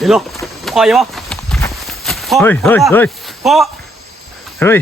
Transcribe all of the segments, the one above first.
đi luôn khoai vậy không เฮ้ยเฮ้ยเฮ้ยพ่อเฮ้ย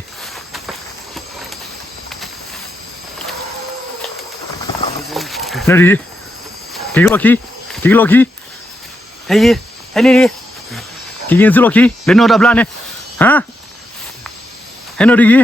นาดีกี่กิโลคีกี่กิโลคี thấy gì thấy đi đi กี่กินสิโลคีเลนโนดับลาเนี่ยฮะเห็นโนดีกี่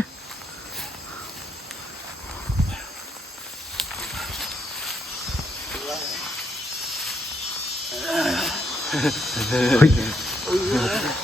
เฮ้ย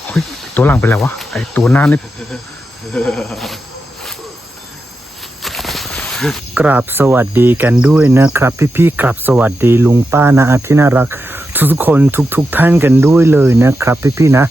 เฮ้ยตัวหลังไปแล้ววะไอตัวหน้านี่กราบสวัสดีกันด้วยนะครับ พี่ๆกราบสวัสดีลุงป้านะอาที่น่ารัก ทุกๆคนทุกๆท่านกันด้วยเลยนะครับ พี่ๆนะ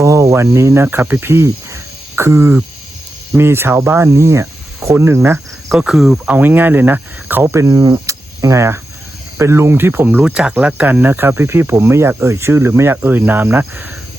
ก็วันนี้นะครับพี่ๆคือมีชาวบ้านเนี่ยคนหนึ่งนะ ก็คือเอาง่ายๆเลยนะเขาเป็นไงอะ เป็นลุงที่ผมรู้จักแล้วกันนะครับ พี่ๆผมไม่อยากเอ่ยชื่อ หรือไม่อยากเอ่ยนามนะ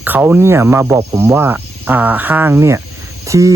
เขาเนี่ยมาบอกผมว่าอ่าห้างเนี่ยที่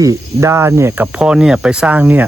ด้าเนี่ยกับพ่อเนี่ยไปสร้างเนี่ย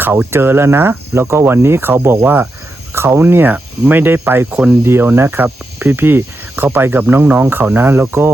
เขาเจอแล้วนะ แล้วก็วันนี้เขาบอกว่าเขาเนี่ยไม่ได้ไปคนเดียวนะครับ พี่ๆเขาไปกับน้องๆเขานะแล้วก็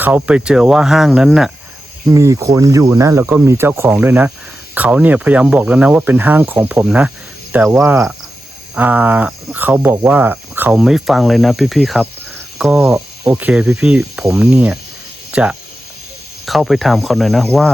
เขาไปเจอว่าห้างนั้นน่ะมีคนอยู่นะ แล้วก็มีเจ้าของด้วยนะ เขาเนี่ยพยายามบอกแล้วนะว่าเป็นห้างของผมนะ แต่ว่า อ่าเขาบอกว่าเขาไม่ฟังเลยนะพี่ๆครับ ก็โอเคพี่ๆผมเนี่ยจะเข้าไปถามเขาหน่อยนะว่า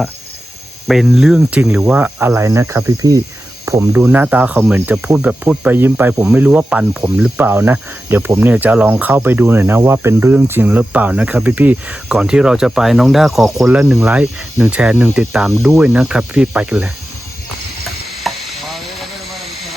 เป็นเรื่องจริงหรือว่าอะไรนะครับพี่พี่ๆผมดูหน้าตาเขาเหมือนจะพูดแบบพูดไปยิ้มไป ผมไม่รู้ว่าปั่นผมหรือเปล่านะ เดี๋ยวผมเนี่ยจะลองเข้าไปดูหน่อยนะว่าเป็นเรื่องจริงหรือเปล่านะครับพี่พี่ๆก่อนที่เราจะไปน้องด้าขอคนละหนึ่งไลค์หนึ่งแชร์หนึ่งติดตามด้วยนะครับพี่ไปกันเลย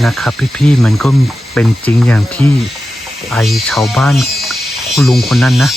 นะครับพี่พี่ๆมันก็เป็นจริงอย่างที่ไอชาวบ้านคุณลุงคนนั้นนะ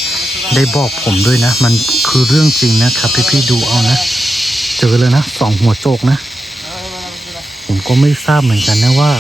ได้บอกผมด้วยนะ มันคือเรื่องจริงนะครับพี่พี่ๆดูเอานะ เจอเลยนะสองหัวโจกนะ ผมก็ไม่ทราบเหมือนกันนะว่า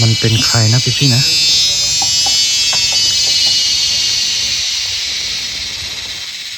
มันเป็นใครนะพี่พี่ๆนะ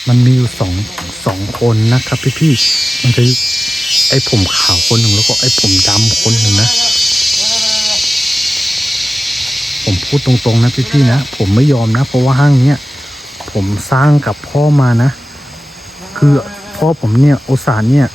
มันมีอยู่สองสองคนนะครับพี่พี่ๆมันจะไอ้ผมขาวคนหนึ่งแล้วก็ไอ้ผมดำคนหนึ่งนะ ผม พูดตรงๆนะพี่พี่ๆนะ ผมไม่ยอมนะ เพราะว่าห้างเนี้ยผมสร้างกับพ่อมานะ คือพ่อผมเนี่ยอุตส่าห์เนี่ย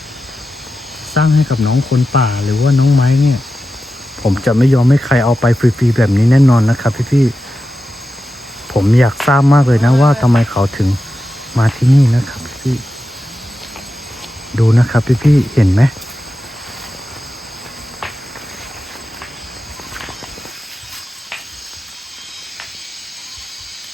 สร้างให้กับน้องคนป่าหรือว่าน้องไม้เนี่ย ผมจะไม่ยอมให้ใครเอาไปฟรีๆแบบนี้แน่นอนนะครับพี่ๆผมอยากทราบมากเลยนะว่าทำไมเขาถึงมาที่นี่นะครับพี่ๆดูนะครับพี่ๆเห็นไหม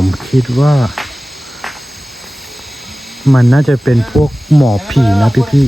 ผมคิดว่า มันน่าจะเป็นพวกหมอผีนะพี่พี่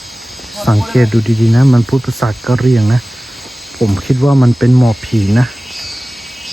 ๆสังเกตดูดีๆนะ มันพูดภาษากะเรียงนะ ผมคิดว่ามันเป็นหมอผีนะ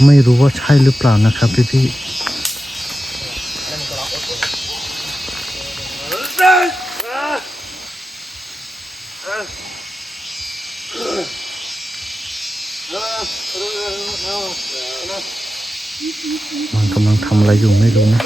ไม่รู้ว่าใช่หรือเปล่านะครับพี่พี่ มันกำลังทำอะไรอยู่ไม่รู้นะ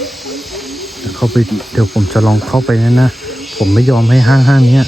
เดี๋ยวเข้าไปเดี๋ยวผมจะลองเข้าไปนะนะ ผมไม่ยอมให้ห้างห้างนี้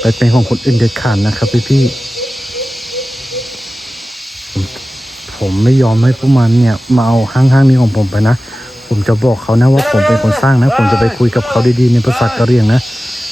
ไปเป็นของคนอื่นเด็ดขาดนะครับพี่พี่ผมไม่ยอมให้พวกมันเนี่ยมาเอาห้างห้างนี้ของผมไปนะ ผมจะบอกเขานะว่าผมเป็นคนสร้างนะ ผมจะไปคุยกับเขาดีๆในภาษากะเหรี่ยงนะ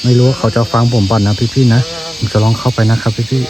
ไม่รู้ว่าเขาจะฟังผมป่ะนะพี่พี่ๆนะ ผมจะลองเข้าไปนะครับพี่พี่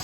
ๆ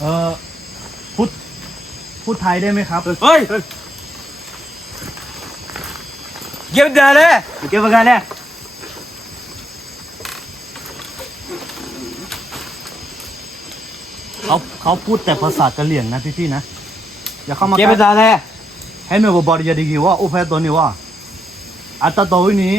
เออพูดพูดไทยได้ไหมครับ ơi kiếm ra đấy kiếm vào đây เขาเขาพูดแต่ภาษากะเหรี่ยงนะพี่ๆนะ อย่าเข้ามา kiếm vào đây ให้หน่วยบริยาดีกีว่าอุเพตัวนี้ว่าอัตโตวินี้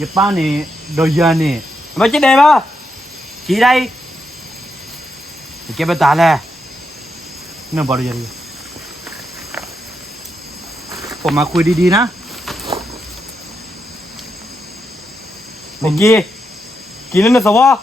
ยป้านี่โดยานี่ mà trên đây mà chỉ đây kiếm vào đây หน่วยบริยาดีผมมาคุยดีๆนะ một kia kia lên là sao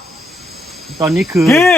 ตอนนี้คือ kia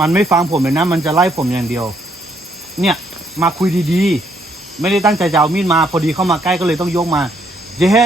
มันไม่ฟังผมเลยนะ มันจะไล่ผมอย่างเดียว เนี่ย มาคุยดีๆ ไม่ได้ตั้งใจจะเอามีดมา พอดีเข้ามาใกล้ก็เลยต้องยกมา dễ hết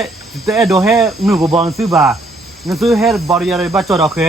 แต่โดให้หนูบอลซื้อบาเงินซื้อให้บริยาอะไรบ้าจอดโอเค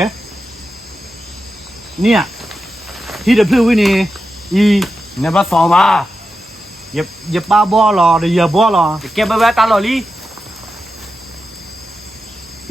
เนี่ยที่เดือดพลื้วินีอีเนี่ยมาสองมาอย่าอย่าป้าบอหรอเดี๋ยวอย่าบอหรอเก็บไปไว้ตาหล่อลี่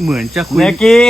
เหมือนจะคุยเมกี้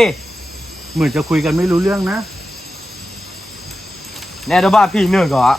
เหมือนจะคุยกันไม่รู้เรื่องนะแน่เดี๋ยวบ้าพี่เนื้อก่อน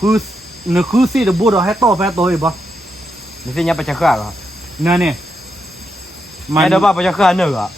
คือเนื้อคือสิเดี๋ยวบูดเอาให้โตแพ้โตอีกบ่นี่สิเนี่ยไปจะเคลื่อนก่อนเนื้อเนี่ยมัแน่นเดี๋ยวบ้าไปจะเคลื่อนเนื้อก่อน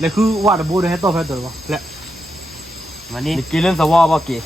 เลยคือว่าเดี๋ยวบูดเอาให้โตแพ้โตอีกบ่และมานี่กี่เรื่องสวอบ่กี่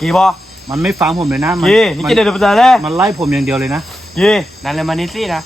กี่บ่มันไม่ฟังผมเลยนะมักี่นี่มักี่เดือนประจาเลยมันไล่ผมอย่างเดียวเลยนะกี่นั่นเลยมานี่สินะ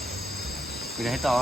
กูจะให้ต่อ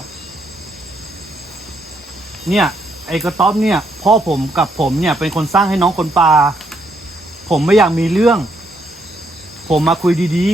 เนี่ยไอ้กระต๊อบเนี่ยพ่อผมกับผมเนี่ยเป็นคนสร้างให้น้องคนปลาผมไม่อยากมีเรื่อง ผมมาคุยดี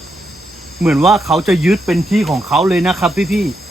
ๆ เหมือนว่าเขาจะยึดเป็นที่ของเขาเลยนะครับพี่ๆ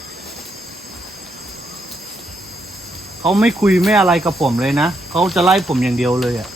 เขาไม่คุยไม่อะไรกับผมเลยนะเขาจะไล่ผมอย่างเดียวเลยอะ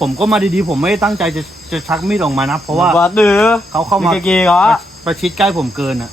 ผมก็มาดีๆ ผมไม่ได้ตั้งใจจะจะชักมีดออกมานะเพราะว่าบ่ดื้อเขาเข้ามานี่กี่ก่อประประชิดใกล้ผมเกินอะ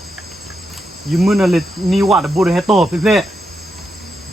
ยืมมือนั่นเลยนี่วัดบูดให้โตพี่เพ่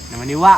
เดี๋ยวมานี่ว่า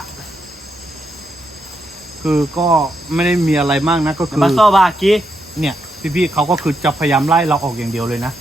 คือก็ไม่ได้มีอะไรมากนะก็คือมาโซบากี่เนี่ย พี่ๆเขาก็คือจะพยายามไล่เราออกอย่างเดียวเลยนะ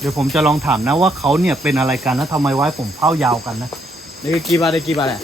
เดี๋ยวผมจะลองถามนะว่าเขาเนี่ยเป็นอะไรกันนะทำไมไว้ผมเผ้ายาวกันนะ นี่กี่บาทนี่กี่บาทแหละ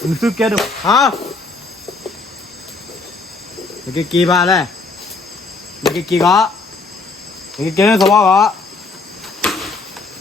มึงซื้อแกเดยวฮะนี่กี่บาทเลยนี่กี่ก่อนี่กี่เรื่องสวอก่อ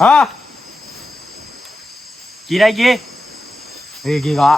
ฮะกี่ได้กี่นี่กี่ก่อ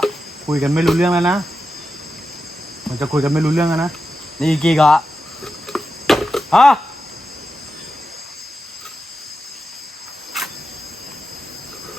คุยกันไม่รู้เรื่องแล้วนะ มันจะคุยกันไม่รู้เรื่องแล้วนะ นี่กี่ก่อฮะ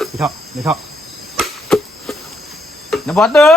เดี๋ยวเถอะเดี๋ยวเถอะ นบอตือ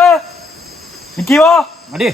นี่กี่บ่มาดิ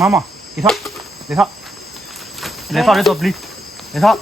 มาหมอเดี๋ยวเถอะเดี๋ยวเถอะเดี๋ยวเถอะเดี๋ยวเถอะปลีเดี๋ยวเถอะ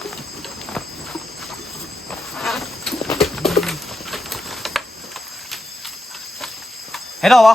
เห็นดอกบ่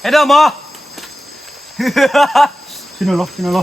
เห็นดอกบ่ชิโนโรชิโนโร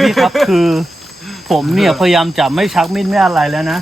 พี่ครับคือผมเนี่ยพยายามจะไม่ชักมีดไม่อะไรแล้วนะ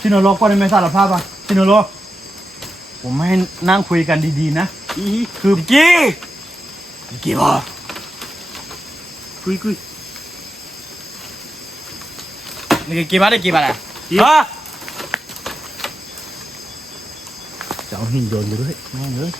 ชิโนโรก็ได้ไม่สารภาพอะชิโนโรผมให้นั่งคุยกันดีๆนะ คือกี่กี่บ่คุยคุยนี่กี่บาทได้กี่บาทอะฮะจะเอาหินโยนไปด้วยแม่งเลย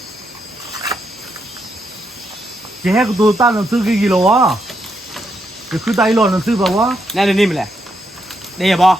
จะให้กูตัวต้านหนังสือกี่กิโลวะจะคือไตหล่นหนังสือเปล่าวะแน่นอนนี่มันแหละได้บ่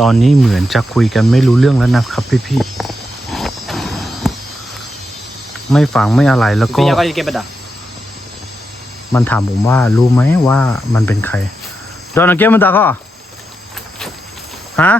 ตอนนี้เหมือนจะคุยกันไม่รู้เรื่องแล้วนะครับพี่ๆไม่ฟังไม่อะไรแล้วก็ พี่ยังก็จะเก็บไปด่ามันถามผมว่ารู้ไหมว่ามันเป็นใครดอนเกมมันตาก็ฮะ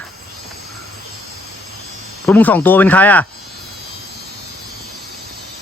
พวกมึงสองตัวเป็นใครอะ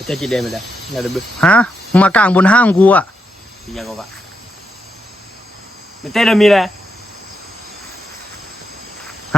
จะกี่เดือนไปแล้วน่าจะบึ้ฮะมึงมากลางบนห้างกูอะพี่ยังก็ว่ามันเต้นมีเลย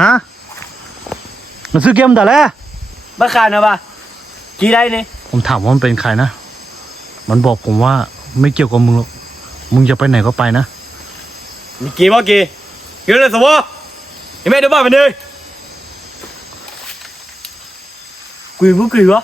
ฮะมันซื้อเกมแต่แรกบ้าคานะป่ะกี่ได้นี่ผมถามว่ามันเป็นใครนะ มันบอกผมว่าไม่เกี่ยวกับมึงหรอก มึงจะไปไหนก็ไปนะมีกี่บ่กี่กี่เรื่องสวอยังไม่ได้บ้าไปเลยกุยบุกุยวะ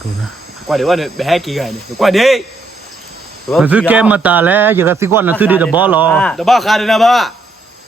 ดูนะกว่าเดี๋ยวว่าเนี่ยไปให้กี่ไงเนี่ยกว่าเดี๋ยวมันซื้อเกมมาตาแล้วอย่ากระซิกว่านะซื้อดีแต่บอสหรอเดี๋ยวบ้าคาเลยนะบ้า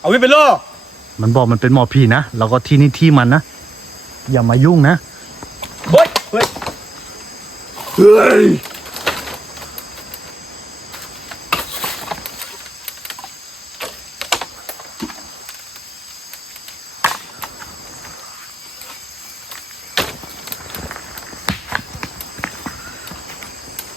เอาไว้เป็นโล มันบอกมันเป็นหมอผีนะแล้วก็ที่นี่ที่มันนะ อย่ามายุ่งนะ เฮ้ย เฮ้ย เฮ้ย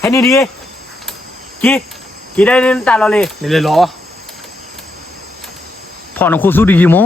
ให้นี่ดีกี่กี่ได้เล่นตาเราเลยนี่เลยเหรอ พ่อน้องครูสู้ดีกี่โม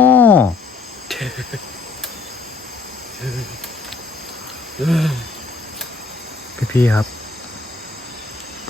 พี่ๆครับ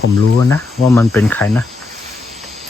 ผมรู้นะ ว่ามันเป็นใครนะ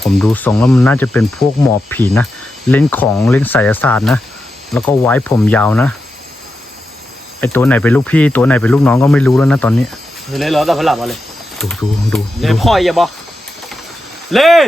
ผผมดูทรงแล้วมันน่าจะเป็นพวกหมอผีนะ เล่นของเล่นไสยศาสตร์นะ แล้วก็ไว้ผมยาวนะ ไอตัวไหนเป็นลูกพี่ ตัวไหนเป็นลูกน้องก็ไม่รู้แล้วนะตอนนี้เลยเหรอตอนพลับมาเลย ดูดูดูเลยดูพ่ออย่าบอเลย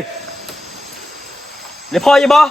เลยพ่ออย่าบอ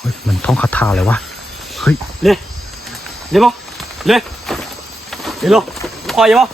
เฮ้ยมัน ท่องคาถาเลยวะ เฮ้ย เลยเลยบอเลยเลยเหรอพ่ออย่าบอ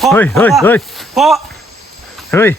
พ่อเฮ้ยเฮ้ยเฮ้ยพ่อเฮ้ย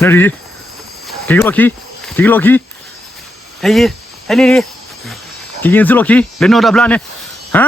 นาดีกี่กิโลคีกี่กิโลคีให้ยีให้นี่ดิกี่กินสิโลคีเล่นโนดับลาเนี่ยฮะ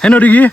เห็นโนดีกี่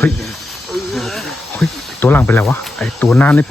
เฮ้ยเฮ้ยตัวหลังเป็นไรวะไอตัวหน้านี่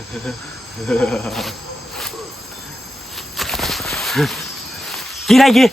กี่ได้กี่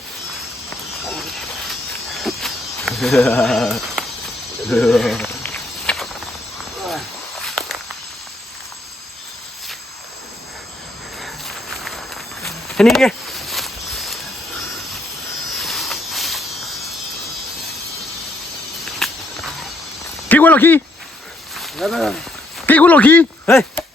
ให้นี่ดิกี่กุโลคีกี่กุโลคีเฮ้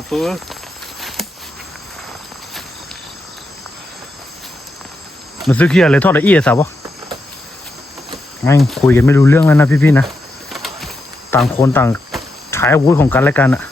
มฟื้นมันซื้อเคียอะไรทอดละเอียดสับวะไม่งคุยกันไม่รู้เรื่องแล้วนะพี่ๆนะ ต่างคนต่างใช้อาวุธของกันและกันอะ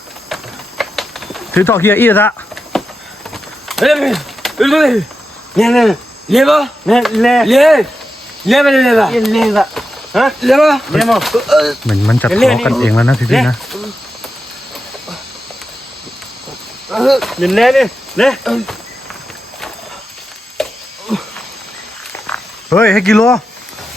ซื้อทอดเคียเอียดอะ เฮ้ยเฮ้ยเนี่ยเนี่ยเนี่ยป่ะเนี่ยเนี่ยเนี่ยเนี่ยไปเลยป่ะเนี่ยป่ะฮะเนี่ยป่ะเนี่ยป่ะเหมือนมันจะทะเลาะกันเองแล้วนะพี่ๆนะเนี่ยเนี่ยเนี่ยเนี่ยเฮ้ยให้กิโล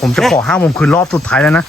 ผมจะขอห้าโมงคืนรอบสุดท้ายแล้วนะ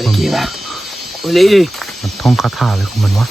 ไม่กี่บาทโอ้ยมันท่องคาถาอะไรของมันวะ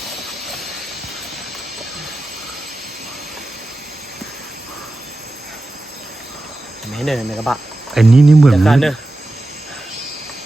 ไม่เนินในกระบะไอ้นี่นี่เหมือนจักรเนอะ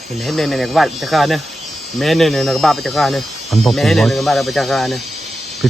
ไม่เนินในกระบะจักรเนอะไม่เนินในกระบะจักรเนอะมันบอกผไม่มเนินว่าในกระบะจักรเนอะ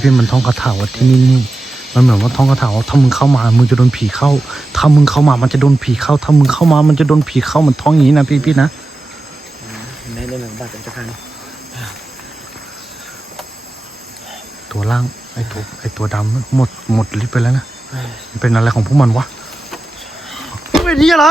พี่ๆมันท่องคาถาว่าที่นี่นี่มันเหมือนว่าท่องคาถาว่าถ้ามึงเข้ามา มึงจะโดนผีเข้า ถ้ามึงเข้ามา มันจะโดนผีเข้า ถ้ามึงเข้ามา มันจะโดนผีเข้า มันท่องอย่างนี้นะพี่ๆนะ ไม่เนินในกระพันตัวล่างไอ้ตัวไอ้ตัวดำหมดหมดฤทธิ์ไปแล้วนะมันเป็นอะไรของพวกมันวะเป็นที่อะไร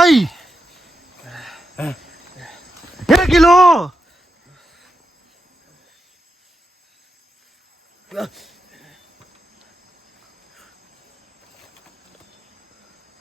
เฮ้กิโล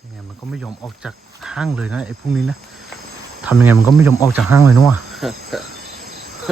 ยังไงมันก็ไม่ยอมออกจากห้างเลยนะไอ้พวกนี้นะทำยังไงมันก็ไม่ยอมออกจากห้างเลยนะวะ เ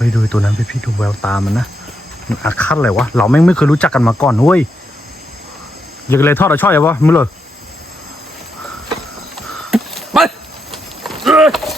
ฮ้ยดูตัวนั้นพี่พี่ดูแววตามันนะมันอาฆาตอะไรวะ เราแม่งไม่เคยรู้จักกันมาก่อนเว้ยอยาเลยทอดอะช่อยวะมึงเลยไ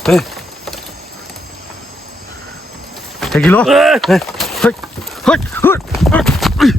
ป เทกิโลเฮ้ยเฮ้ยเฮ้ยเฮ้ย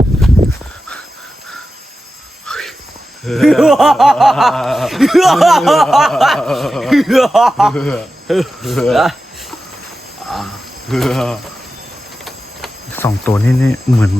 สองตัวนี้นี่เหมือน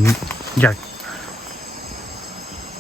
อยาก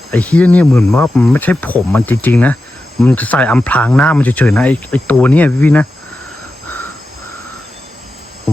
ไอ้เฮียเนี่ยเหมือนว่ามันไม่ใช่ผมมันจริงๆนะ มันจะใส่อำพรางหน้ามันเฉยๆนะไอ้ไอ้ตัวเนี้ยพี่ๆนะ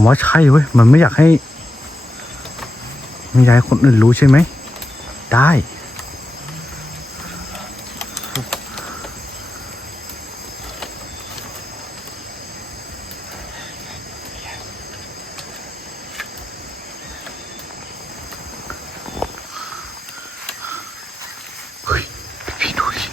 ผมว่าใช่เว้ย มันไม่อยากให้ไม่อยากให้คนอื่นรู้ใช่ไหม ได้ เฮ้ย พี่ดูดิ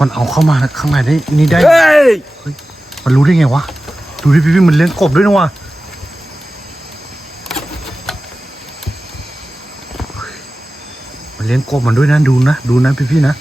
มันเอาเข้ามาข้างในได้ นี่ได้ เฮ้ย มันรู้ได้ไงวะ ดูดิพี่พี่มันเลี้ยงกบด้วยนะวะ เลี้ยงกบมันด้วยนะดูนะดูนะพี่พี่ๆนะ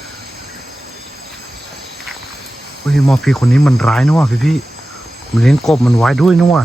เฮ้ยมอฟีคนนี้มันร้ายนะว่ะพี่พี่ๆมันเลี้ยงกบมันไว้ด้วยนะว่ะ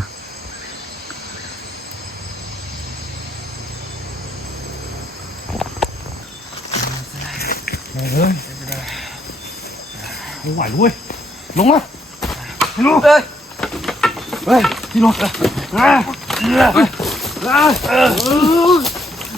เฮ้ยไม่ไหวเว้ยลงมาพี่ลูกเฮ้ยเฮ้ยพี่ลูกอะอะอะอะเออเออเออ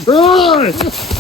เออ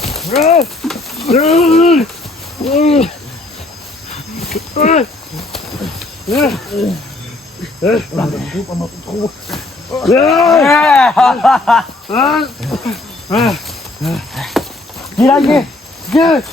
일하게.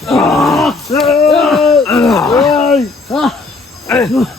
박아.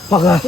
박아.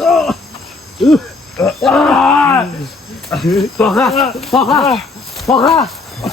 박아. 박아.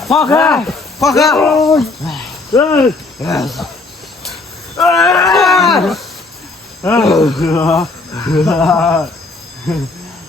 박아. 박아.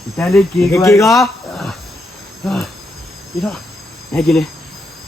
Bir tane de kek var. Kek ha? Bir daha. Ne gele?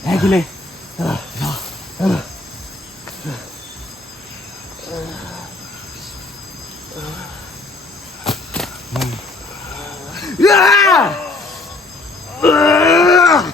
Ne gele? Ah!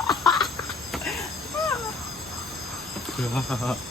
Yeah.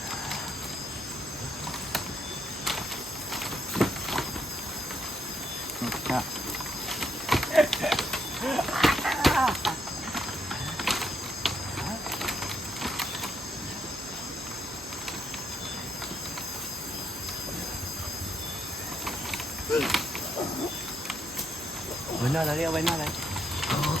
ห้กินเลยให้กินเลยยังไงยังไงไว้หน้าอะไรเอาไว้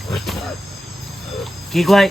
หน้าอะไรกี่กล้วย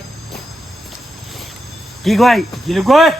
กี่กล้วยกี่ลูกกล้วย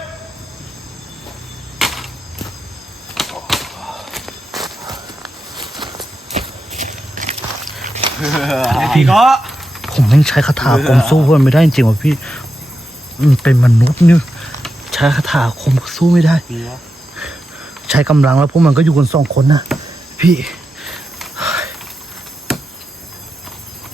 กี่ก็ผมแม่งใช้คาถาอาคมสู้มันไม่ได้จริงๆว่ะพี่มันเป็นมนุษย์เนี่ยใช้คาถาอาคมสู้ไม่ได้ ใช้กำลังแล้วพวกมันก็อยู่กันสองคนนะพี่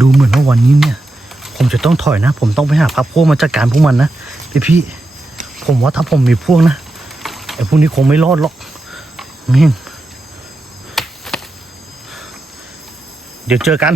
ดูเหมือนว่าวันนี้เนี่ย ผมจะต้องถอยนะ ผมต้องไปหาพักพวกมาจัดการพวกมันนะพี่พี่ผมว่าถ้าผมมีพวกนะไอ้พวกนี้คงไม่รอดหรอกแม่งเดี๋ยวเจอกัน